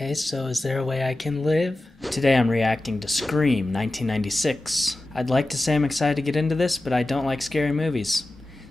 Okay, so is there a way I can live? Today I'm reacting to Scream 1996. I'd like to say I'm excited to get into this, but I don't like scary movies.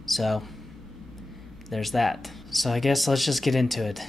So, there's that. So I guess let's just get into it.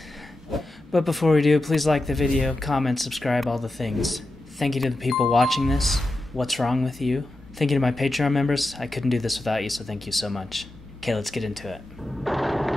But before we do, please like the video, comment, subscribe, all the things. Thank you to the people watching this. What's wrong with you? Thank you to my Patreon members. I couldn't do this without you, so thank you so much. Okay, let's get into it.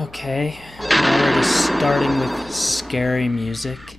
Okay, already starting with scary music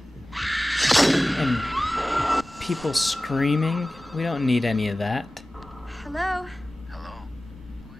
and people screaming. We don't need any of that. Hello? Hello?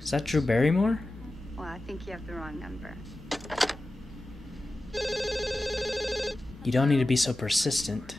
Is that Drew Barrymore? Well, I think you have the wrong number. You don't need to be so persistent.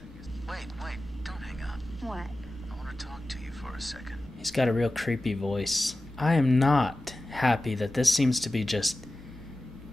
Wait, wait, don't hang up. What? I want to talk to you for a second. He's got a real creepy voice. I am not happy that this seems to be just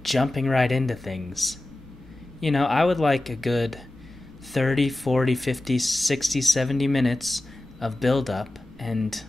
jumping right into things. You know, I would like a good 30, 40, 50, 60, 70 minutes of build up and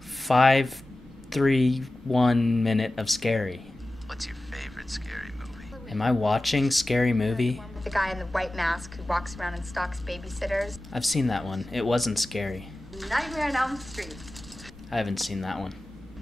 5 3 1 minute of scary. What's your favorite scary movie? Am I watching Scary Movie? The guy in the white mask who walks around and stalks babysitters. I've seen that one. It wasn't scary. Nightmare on Elm Street. I haven't seen that one.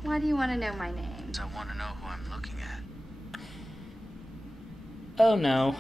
Why do you want to know my name? I want to know who I'm looking at. Oh no.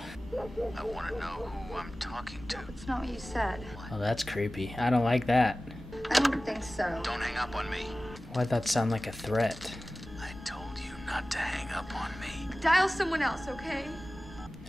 I want to know who I'm talking to. It's not what you said. Oh, that's creepy. I don't like that. I don't think so. Don't hang up on me. Why'd that sound like a threat? I told you not to hang up on me. Dial someone else, okay?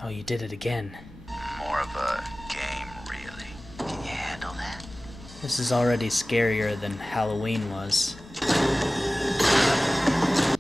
Oh, you did it again. More of a game, really. Can you handle that? This is already scarier than Halloween was.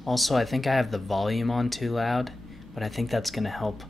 Also, I think I have the volume on too loud, but I think that's gonna help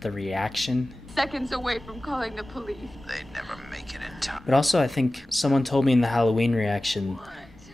the reaction. Seconds away from calling the police. They'd never make it in time. But also, I think someone told me in the Halloween reaction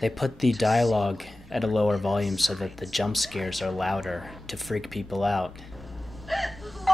they put the dialogue at a lower volume so that the jump scares are louder to freak people out.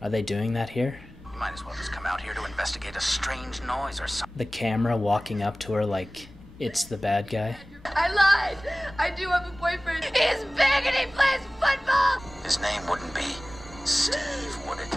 Are they doing that here? You might as well just come out here to investigate a strange noise or something. The camera walking up to her like it's the bad guy? I lied! I do have a boyfriend. He's big and he plays football! His name wouldn't be Steve, would it?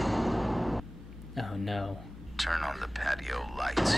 Oh no. Turn on the patio lights.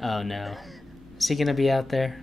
Oh no. Is he gonna be out there?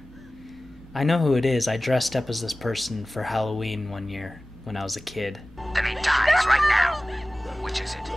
I know who it is. I dressed up as this person for Halloween one year when I was a kid. Then he dies right now. Which is it?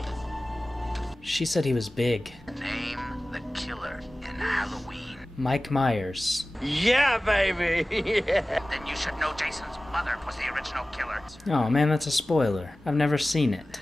She said he was big. Name the killer in Halloween. Mike Myers. Yeah, baby. Then you should know Jason's mother was the original killer. Oh man, that's a spoiler. I've never seen it.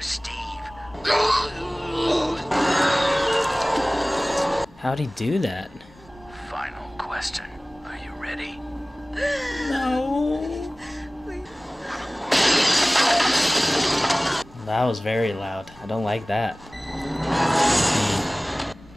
There's a poor Steve. How'd he do that? Final question. Are you ready? No. That was very loud. I don't like that.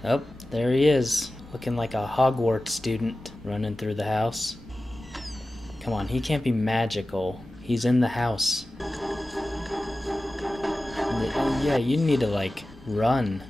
Oh, there he is. Looking like a Hogwarts student running through the house. Come on, he can't be magical. He's in the house. Yeah, you need to, like, run.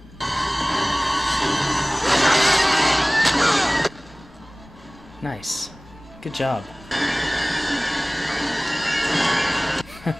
Nice. Good job.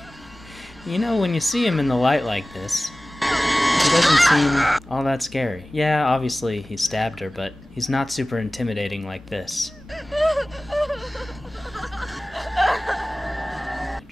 you know, when you see him in the light like this, he doesn't seem all that scary. Yeah, obviously he stabbed her, but he's not super intimidating like this.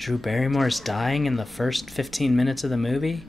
Drew Barrymore's dying in the first 15 minutes of the movie?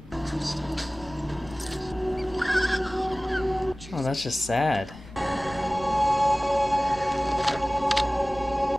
Oh, that's just sad.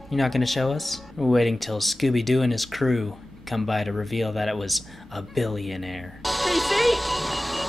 You're not gonna show us? We're waiting till Scooby Doo and his crew come by to reveal that it was a billionaire. Casey!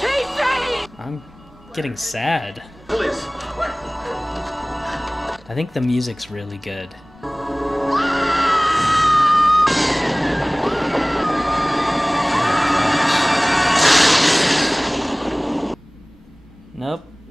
Casey! I'm getting sad. Please. I think the music's really good.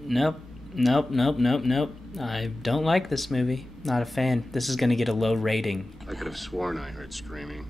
Nope, nope, nope, nope, nope, nope. I don't like this movie. Not a fan. This is gonna get a low rating. I could have sworn I heard screaming.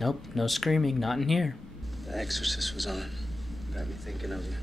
Nope, no screaming, not in here. The Exorcist was on. Got me thinking of you.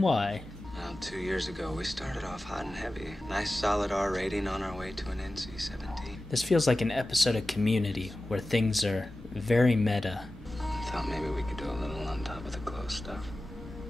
Why? Well, two years ago, we started off hot and heavy. Nice solid R rating on our way to an NC 17. This feels like an episode of Community where things are very meta. Thought thought maybe we could do a little on top of the clothes stuff.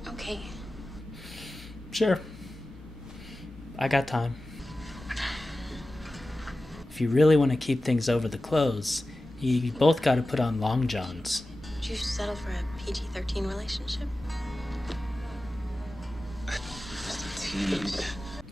Okay. Sure. I got time. If you really want to keep things over the clothes, you both got to put on long johns. Did you settle for a PG 13 relationship?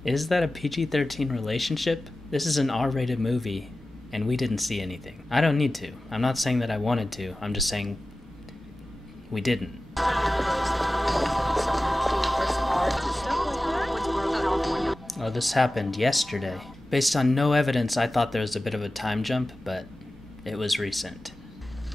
Is that a PG 13 relationship? This is an R rated movie, and we didn't see anything. I don't need to. I'm not saying that I wanted to, I'm just saying we didn't. Oh, this happened yesterday. Based on no evidence, I thought there was a bit of a time jump, but it was recent.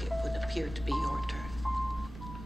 It would appear to be your turn.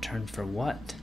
Turn for what?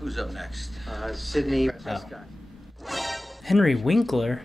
Who's up next? Uh, Sidney Prescott. Henry Winkler?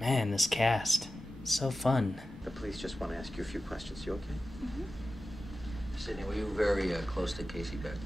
Man, this cast. So fun. The police just want to ask you a few questions. You okay? Mm -hmm. Sidney, were you very uh, close to Casey Beck?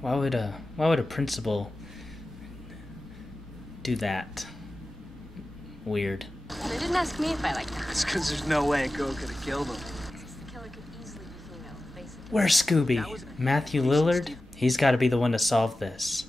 Why would a why would a principal do that? Weird. They didn't ask me if I liked that. It's because there's no way a girl could have killed him. The killer could easily be female. Where's Scooby? Matthew Lillard? He's got to be the one to solve this.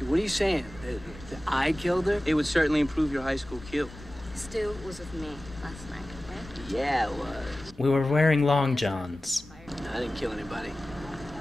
What are you saying? That, that I killed her? It would certainly improve your high school kill. Stu was with me last night, right? Yeah, it was. We were wearing long johns. I didn't kill anybody.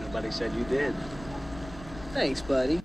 Nobody said you did. Thanks, buddy.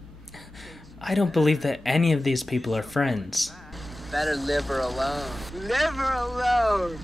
I don't believe that any of these people are friends. Better live her alone. Live her alone!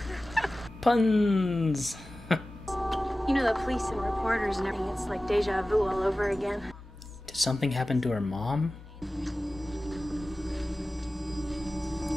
Puns. You know, the police and reporters and everything, it's like deja vu all over again. Did something happen to her mom?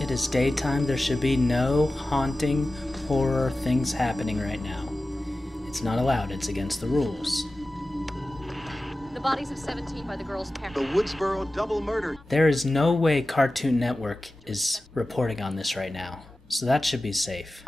It is daytime. There should be no haunting, horror things happening right now. It's not allowed. It's against the rules. The bodies of 17 by the girl's parents. The Woodsboro double murder. There is no way Cartoon Network is reporting on this right now. So that should be safe.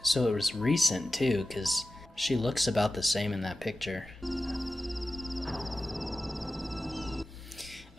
So it was recent too, because she looks about the same in that picture.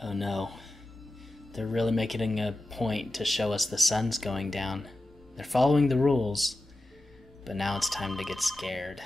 Oh no. They're really making a point to show us the sun's going down. They're following the rules, but now it's time to get scared.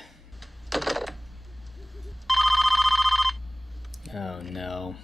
Oh no.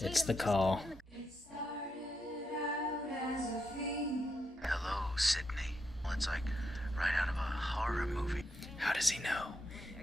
It's the call. Hello, Sidney. Well, it's like right out of a horror movie. How does he know?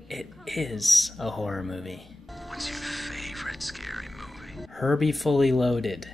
It is a horror movie. What's your favorite scary movie? Herbie Fully Loaded.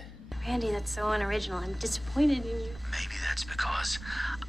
Randy, that's so unoriginal. I'm disappointed in you. Maybe that's because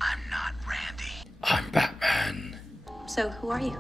I'm not Randy. I'm Batman. So, who are you?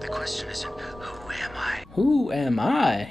The question isn't who am I?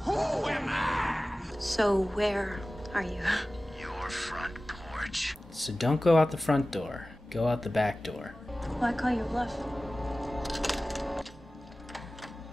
Who am I? So, where are you? Your front porch. So don't go out the front door. Go out the back door. Well, I call you bluff.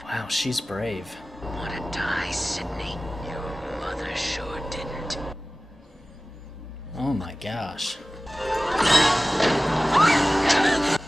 Wow, she's brave. Wanna die, Sidney? Your mother sure didn't. Oh my gosh.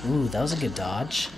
Ooh, that was a good dodge.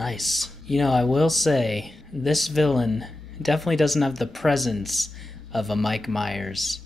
Nice. You know, I will say, this villain definitely doesn't have the presence of a Mike Myers.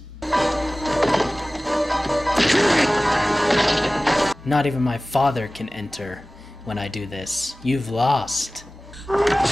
Not even my father can enter when I do this. You've lost. I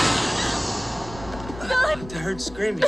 heard screaming.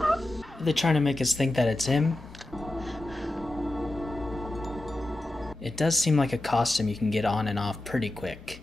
Are they trying to make us think that it's him? It does seem like a costume you can get on and off pretty quick.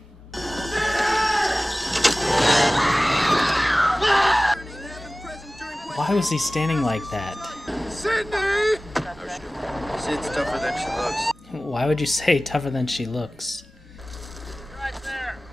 Why was he standing like that? Sidney! Sid's tougher than she looks. Why would you say tougher than she looks?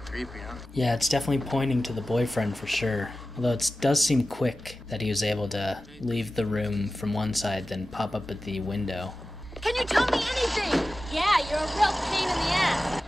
Creepy, huh? Yeah, it's definitely pointing to the boyfriend for sure. Although it does seem quick that he was able to leave the room from one side, then pop up at the window. Can you tell me anything? Yeah, you're a real pain in the ass.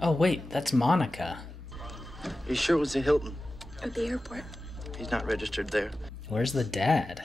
Oh, wait, that's Monica. Are You sure it was the Hilton? At the airport. He's not registered there. Where's the dad?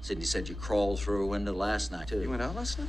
Sidney said you crawled through a window last night, too. You went out last night?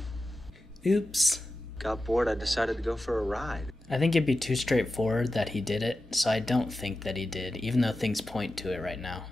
Oops. Got bored, I decided to go for a ride. I think it'd be too straightforward that he did it, so I don't think that he did, even though things point to it right now.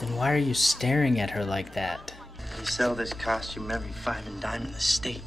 Then why are you staring at her like that? You sell this costume every five and dime in the state.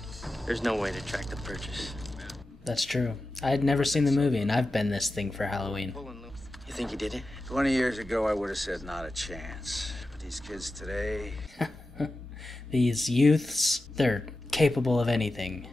There's no way to track the purchase. That's true. I had never seen the movie, and I've been this thing for Halloween. You think he did it? 20 years ago, I would have said not a chance. But these kids today, These youths, they're capable of anything.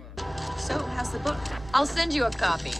So, how's the book? I'll send you a copy.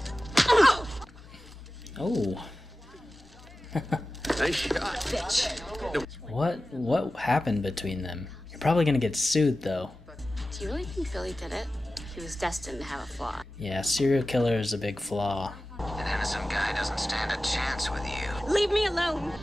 Oh, Nice shot. Bitch. what what happened between them? You're probably gonna get sued though. Do you really think Billy did it? He was destined to have a flaw. Yeah, serial killer is a big flaw. an innocent guy doesn't stand a chance with you. Leave me alone!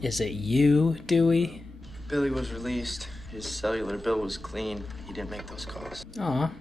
Is it you, Dewey? Billy was released. His cellular bill was clean. He didn't make those calls. Aw,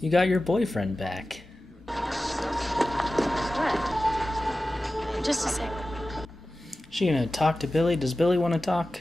you got your boyfriend back. What? Just a sec. She gonna talk to Billy? Does Billy want to talk?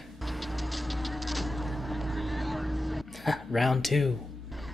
Round two.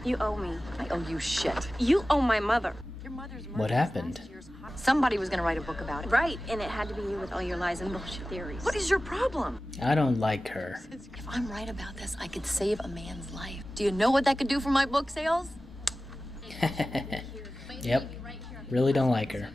You owe me. I owe you shit. You owe my mother. What happened? Somebody was gonna write a book about it. Right, and it had to be you with all your lies and bullshit theories. What is your problem? I don't like her. If I'm right about this, I could save a man's life. Do you know what that could do for my book sales? Yep. Really don't like her.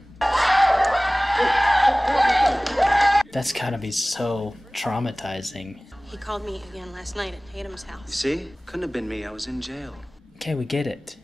That's gotta be so traumatizing. He called me again last night at Tatum's You house. see? Couldn't have been me. I was in jail. Okay, we get it.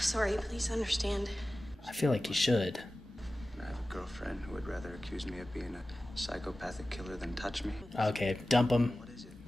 Sorry, please understand. I feel like you should. I have a girlfriend who would rather accuse me of being a psychopathic killer than touch me. Okay, dump him.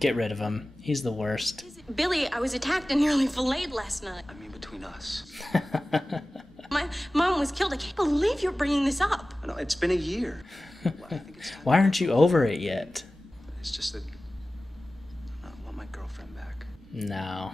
Get rid of him. He's the worst. Billy, I was attacked and nearly filleted last night. I mean, between us. My mom was killed. I can't believe you're bringing this up. I know, it's been a year. Well, I think it's. Why aren't you over it yet? It's just that I want my girlfriend back. No.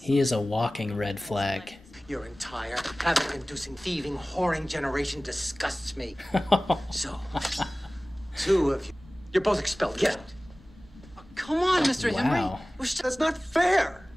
He is a walking red flag. Your entire havoc-inducing, thieving, whoring generation disgusts me. So, two of you, you're both expelled. Get out. Oh, come on, Mr. Oh, Henry. Wow. We're That's not fair.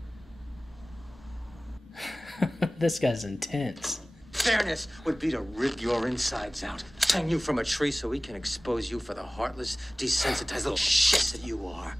this guy's intense. Fairness would be to rip your insides out, hang you from a tree so we can expose you for the heartless, desensitized little shit that you are.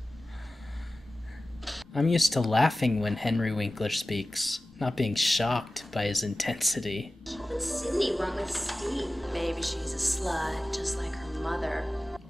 I'm used to laughing when Henry Winkler speaks, not being shocked by his intensity. What's Sidney want with Steve? Maybe she's a slut, just like her mother.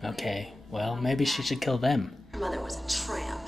Okay, well, maybe she should kill them. Her mother was a tramp.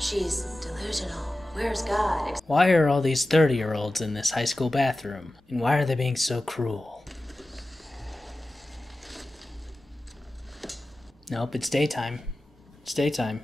She's delusional. Where's God? Why are all these 30 year olds in this high school bathroom? And why are they being so cruel? Nope, it's daytime. It's daytime.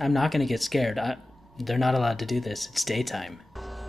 I'm not gonna get scared. I, they're not allowed to do this. It's daytime.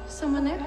Someone there?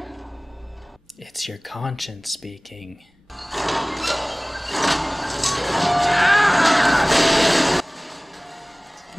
It's your conscience speaking.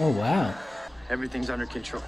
Oh, wow. Everything's under control.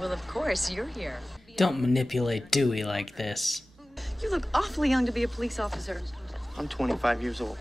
Well, of course, you're here. Don't manipulate Dewey like this. You look awfully young to be a police officer. I'm 25 years old.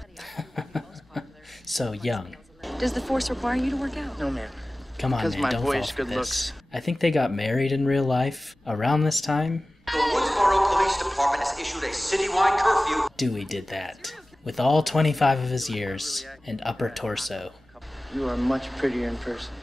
So young. Does the force require you to work out? No, ma'am. Come on, Because man, my don't boyish fall good this. looks. I think they got married in real life around this time. The Woodsboro Police Department has issued a citywide curfew. Dewey did that with all 25 of his years and upper torso. You are much prettier in person.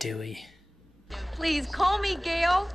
Dewey, Please call me Gail.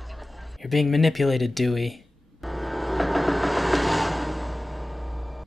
you're being manipulated, Dewey.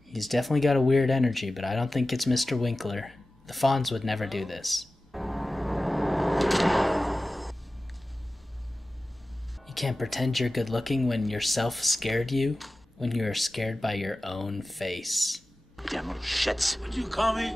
He's definitely got a weird energy, but I don't think it's Mr. Winkler. The Fonz would never do this. Can't pretend you're good looking when yourself scared you, when you are scared by your own face. Damn little shits. Would you call me?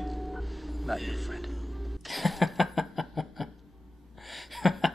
Not your friend.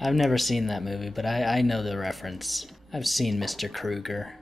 I've never seen that movie, but I, I know the reference. I've seen Mr. Krueger.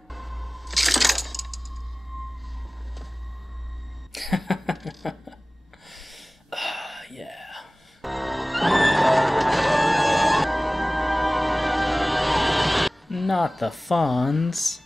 Not the Fonz.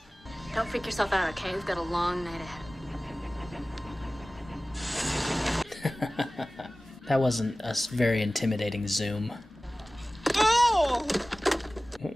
Don't freak yourself out, okay? We've got a long night ahead. That wasn't a very intimidating zoom.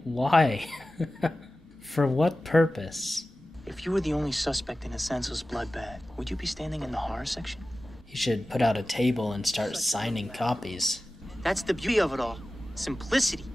Why? For what purpose? If you were the only suspect in a senseless bloodbath, would you be standing in the horror section? He should put out a table and start signing copies. That's the beauty of it all simplicity.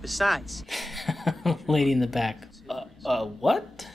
Besides, Lady in the back. Uh, uh, what?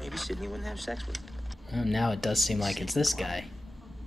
maybe Sidney wouldn't have sex with. Oh, now it does seem like it's this guy.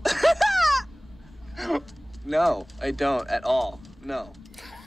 No, I don't at all. No.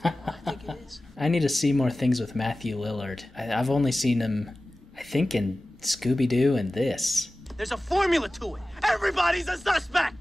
I think it is. I need to see more things with Matthew Lillard. I, I've only seen him, I think, in Scooby Doo and this. There's a formula to it. Everybody's a suspect.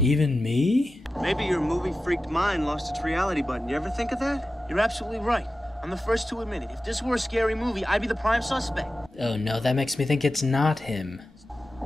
Even me? Maybe your movie freaked mind lost its reality button. You ever think of that? You're absolutely right. I'm the first to admit it. If this were a scary movie, I'd be the prime suspect. Oh no, that makes me think it's not him.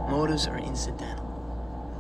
Motives are incidental.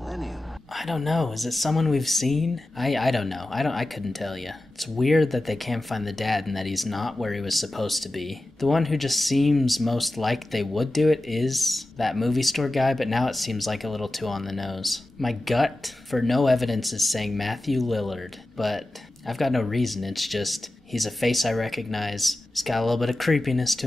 Millennium. I don't know. Is it someone we've seen? I I don't know. I don't I couldn't tell you. It's weird that they can't find the dad and that he's not where he was supposed to be. The one who just seems most like they would do it is that movie store guy, but now it seems like a little too on the nose. My gut for no evidence is saying Matthew Lillard, but I've got no reason. It's just he's a face I recognize. He's got a little bit of creepiness to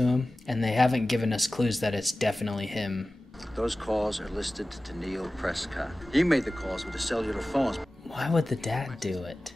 him, and they haven't given us clues that it's definitely him. Those calls are listed to Neil Prescott. He made the calls with the cellular phones. Why would the dad do it?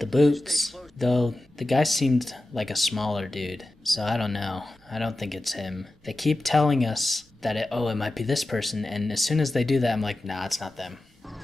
The boots. Though the guy seemed like a smaller dude, so I don't know. I don't think it's him. They keep telling us that it, oh, it might be this person, and as soon as they do that, I'm like, nah, it's not them.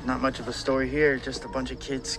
Not much of a story here, just a bunch of kids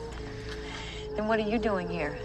And what are you doing here?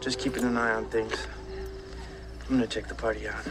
just keeping an eye on things. I'm gonna check the party out.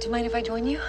Do you mind if I join you?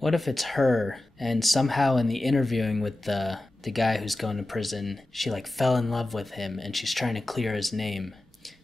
What if it's her, and somehow in the interviewing with the the guy who's going to prison, she like fell in love with him, and she's trying to clear his name.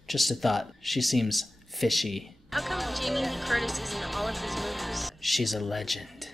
Just a thought. She seems fishy. She's a legend.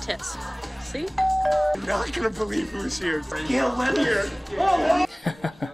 Tits. See? I'm not gonna believe who's here. Yeah, let here.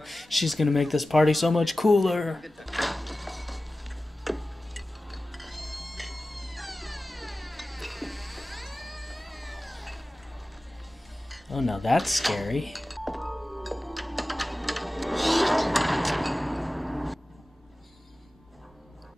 She's gonna make this party so much cooler. Oh no, that's scary.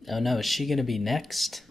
Oh no, is she gonna be next?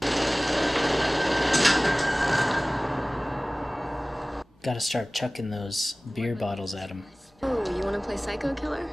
Gotta start chucking those beer bottles at him. Oh, you want to play psycho killer?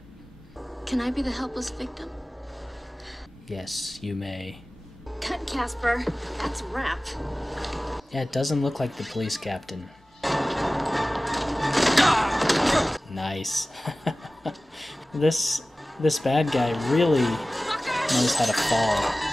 Can I be the helpless victim? Yes, you may. Cut, Casper. That's a wrap. Yeah, it doesn't look like the police captain. Nice. this this bad guy really knows how to fall.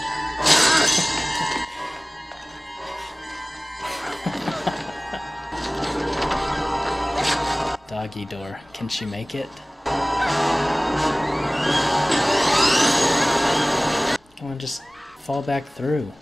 Doggy door. Can she make it? Come on, just fall back through.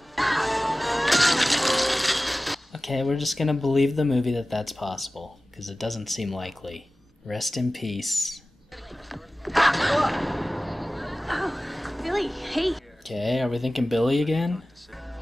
Okay, we're just gonna believe the movie that that's possible, because it doesn't seem likely. Rest in peace. Oh, Billy, hey. Okay, are we thinking Billy again?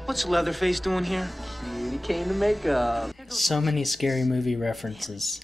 What's Leatherface doing here? He came to make up. So many scary movie references.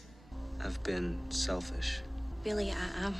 I've been selfish. Billy, I, I'm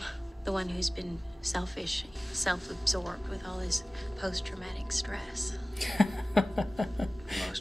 the one who's been selfish, self absorbed with all his post traumatic stress.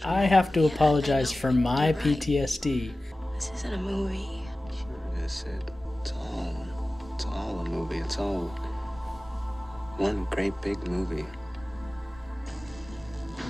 I have to apologize for my PTSD. This isn't a movie. Yes, it, it's all, it's all a movie. It's all one great big movie.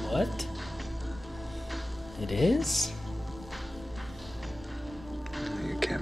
What? It is?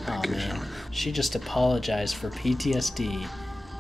You um, can't Oh make it, man. Sean. She just apologized for PTSD,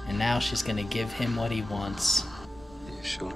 and now she's gonna give him what he wants. Are you sure?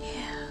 Yeah.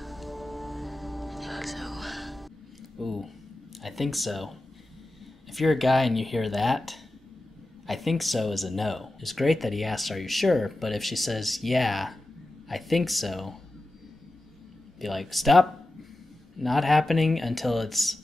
I think so. Ooh, I think so. If you're a guy and you hear that, I think so is a no. It's great that he asks, Are you sure? But if she says, Yeah, I think so, be like, Stop. Not happening until it's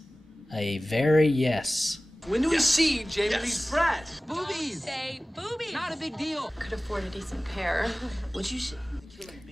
a very yes. When do we see Jamie Lee's brat? Boobies! Say boobies! Not a big deal. Could afford a decent pair. Would you say?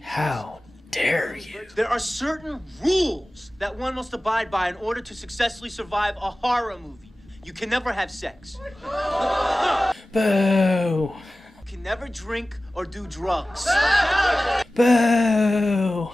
How dare you? There are certain rules that one must abide by in order to successfully survive a horror movie. You can never have sex. Boo! You can never drink or do drugs. Boo!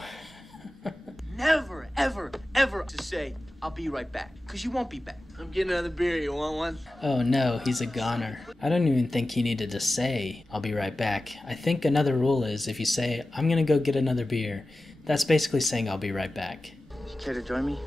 Never, ever, ever to say, I'll be right back. Because you won't be back. I'm getting another beer. You want one? Oh no, he's a goner. I don't even think he needed to say, I'll be right back. I think another rule is if you say, I'm gonna go get another beer, that's basically saying I'll be right back. You care to join me?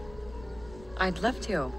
I'd love to.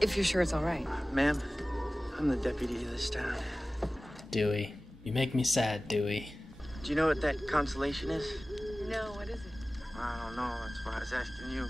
If you're sure it's all right. Ma'am, I'm the deputy of this town. Dewey. You make me sad, Dewey. Do you know what that consolation is? No, what is it? I don't know. That's why I was asking you.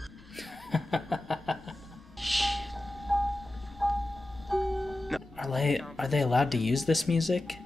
Are they are they allowed to use this music?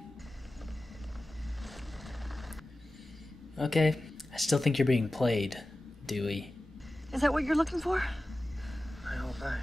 Okay, I still think you're being played, Dewey. Is that what you're looking for? My whole life.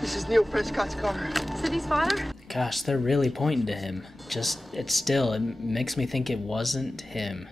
This is Neil Prescott's car. Sidney's father? Gosh, they're really pointing to him. Just, it's still, it makes me think it wasn't him.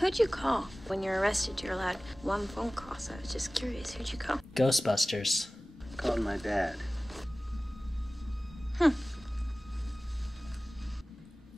Who'd you call? When you're arrested, you're allowed one phone call, so I was just curious. Who'd you call? Ghostbusters. Called my dad. Hmm.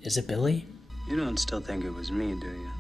Is it Billy? You don't still think it was me, do you?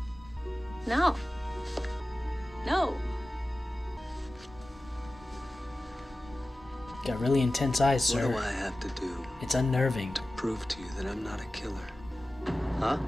No. No. Got really intense eyes, sir. What sir. do I have to do It's unnerving. to prove to you that I'm not a killer? Huh?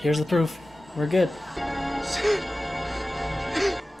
Here's the proof. We're good.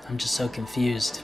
I'm just so confused.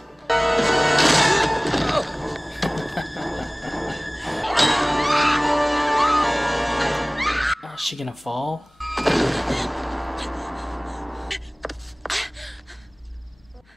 Oh, is she gonna fall?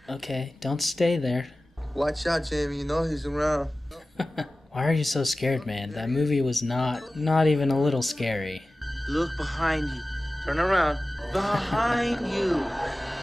Okay, don't stay there. Watch out, Jamie. You know he's around. Why are you so scared, man? That movie was not, not even a little scary. Look behind you. Turn around. Behind you.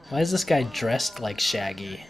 Why is this guy dressed like Shaggy?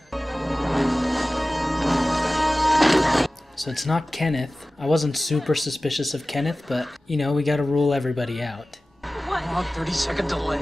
So it's not Kenneth. I wasn't super suspicious of Kenneth, but you know, we gotta rule everybody out. Oh, 30 second delay.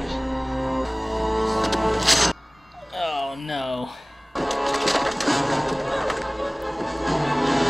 Oh no.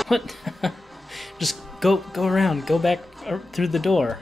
What? Just go go around, go back uh, through the door.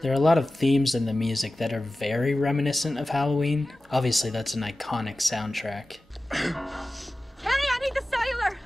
There are a lot of themes in the music that are very reminiscent of Halloween. Obviously, that's an iconic soundtrack. Kenny, I need the cellular!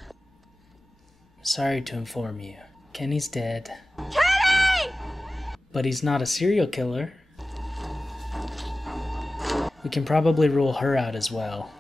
Sorry to inform you, Kenny's dead. Kenny! But he's not a serial killer. We can probably rule her out as well.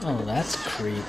Oh, that's creepy.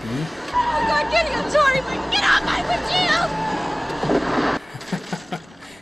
Oh God, Kenny, I'm sorry, but get off my windshield!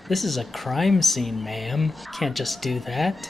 This is a crime scene, ma'am. Can't just do that.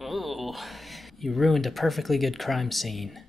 Oh, you ruined a perfectly good crime scene.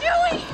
Dewey!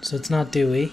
So it's not Dewey.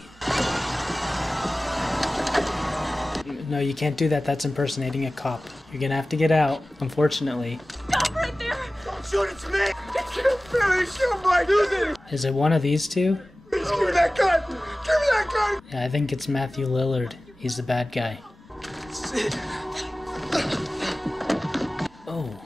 No, you can't do that. That's impersonating a cop. You're gonna have to get out, unfortunately. Stop right there! Don't shoot, it's me! It's you, Billy! Shoot my dude! Is it one of these two? Please give me that gun! Give me that gun! Yeah, I think it's Matthew Lillard. He's the bad guy. Oh,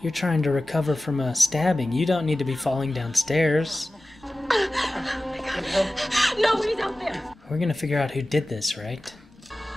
you're trying to recover from a stabbing. You don't need to be falling downstairs. Oh Nobody's out there! We're gonna figure out who did this, right?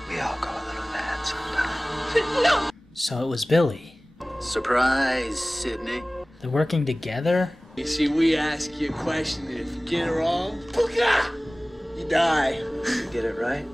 We all go a little mad sometimes. No! So it was Billy. Surprise, Sidney. They're working together? You see, we ask you a question, and if you get it wrong, booga, you die. You get it right,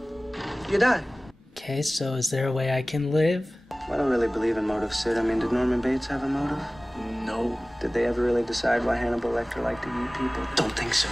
you die. Okay, so is there a way I can live? I don't really believe in motive, Sid. I mean, did Norman Bates have a motive? No. Did they ever really decide why Hannibal Lecter liked to eat people? Don't think so.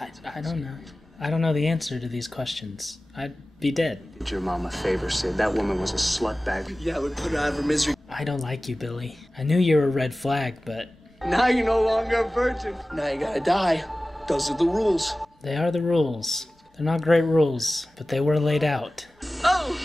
I, I don't know. I don't know the answer to these questions. I'd be dead. Did your mom a favor, Sid? That woman was a slut bag. Yeah, we put her out of her misery. I don't like you, Billy. I knew you were a red flag, but Now you're no longer a virgin. Now you gotta die. Those are the rules. they are the rules. They're not great rules, but they were laid out. Oh!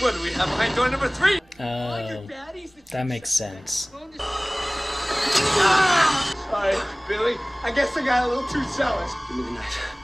What do we have behind door number three? Oh, that makes sense. Ah! Sorry, Billy. I guess I got a little too zealous. Give me the knife.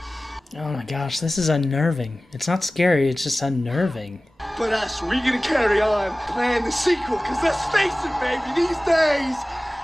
Oh my gosh, this is unnerving. It's not scary, it's just unnerving. But us, we gonna carry on, plan the sequel, cause let's face it, baby, these days,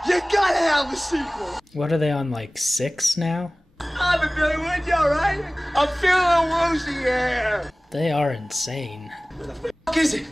you gotta have a sequel. What are they on, like six now? I'm a Billy Wood, you alright? I'm feeling a little woozy here. They are insane. Where the fuck is it?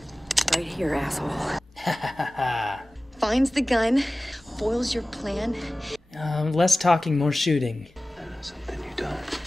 Right here, asshole. Finds the gun, foils your plan. Um, less talking, more shooting. I know something you don't.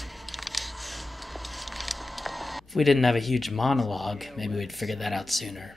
If we didn't have a huge monologue, maybe we'd figure that out sooner.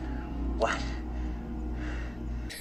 What?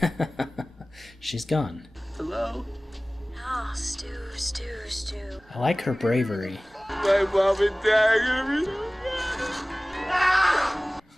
She's gone. Hello? Oh, Stu, Stu, Stu. I like her bravery. My mom and dad are gonna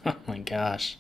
Oh my gosh.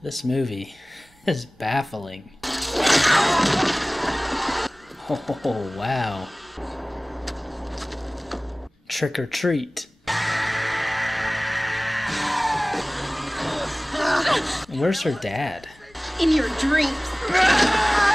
This movie is baffling. Oh, wow. Trick or treat. Where's her dad? In your dreams.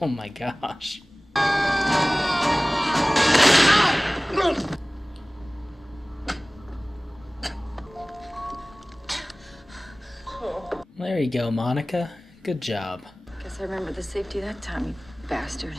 Oh my gosh. There you go, Monica. Good job. Guess I remember the safety that time, bastard.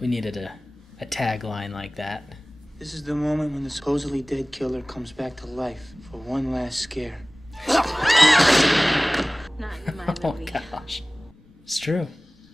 We needed a, a tagline like that. This is the moment when the supposedly dead killer comes back to life for one last scare. Not in my Oh movie. gosh. It's true.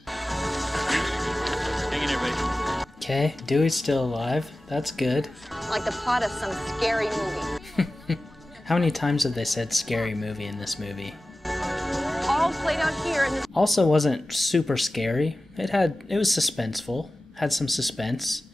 Hang in there, buddy. Okay, Dewey's still alive. That's good. Like the plot of some scary movie. How many times have they said scary movie in this movie? Here this. Also wasn't super scary. It had it was suspenseful. Had some suspense.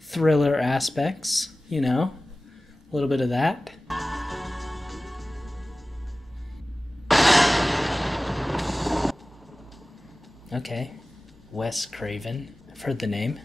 Thriller aspects, you know. A little bit of that. Okay. Wes Craven. I've heard the name.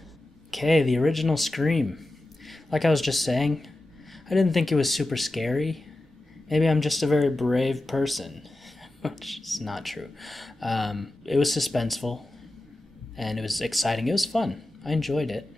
Okay, the original Scream. Like I was just saying, I didn't think it was super scary. Maybe I'm just a very brave person, which is not true. Um, it was suspenseful and it was exciting. It was fun. I enjoyed it.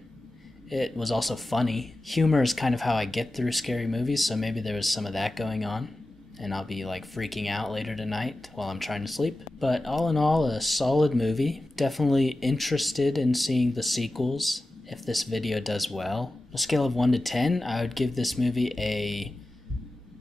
It was also funny. Humor is kind of how I get through scary movies, so maybe there was some of that going on. And I'll be like freaking out later tonight while I'm trying to sleep. But all in all, a solid movie. Definitely interested in seeing the sequels if this video does well. A scale of 1 to 10, I would give this movie a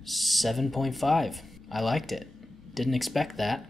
7.5. I liked it. Didn't expect that.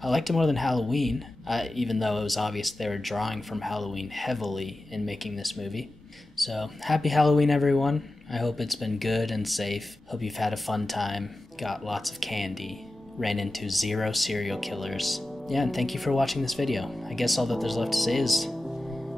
I liked it more than Halloween, uh, even though it was obvious they were drawing from Halloween heavily in making this movie. So, happy Halloween, everyone. I hope it's been good and safe. Hope you've had a fun time, got lots of candy, ran into zero serial killers. Yeah, and thank you for watching this video. I guess all that there's left to say is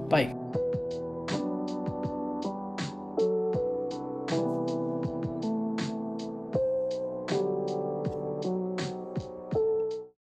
bye.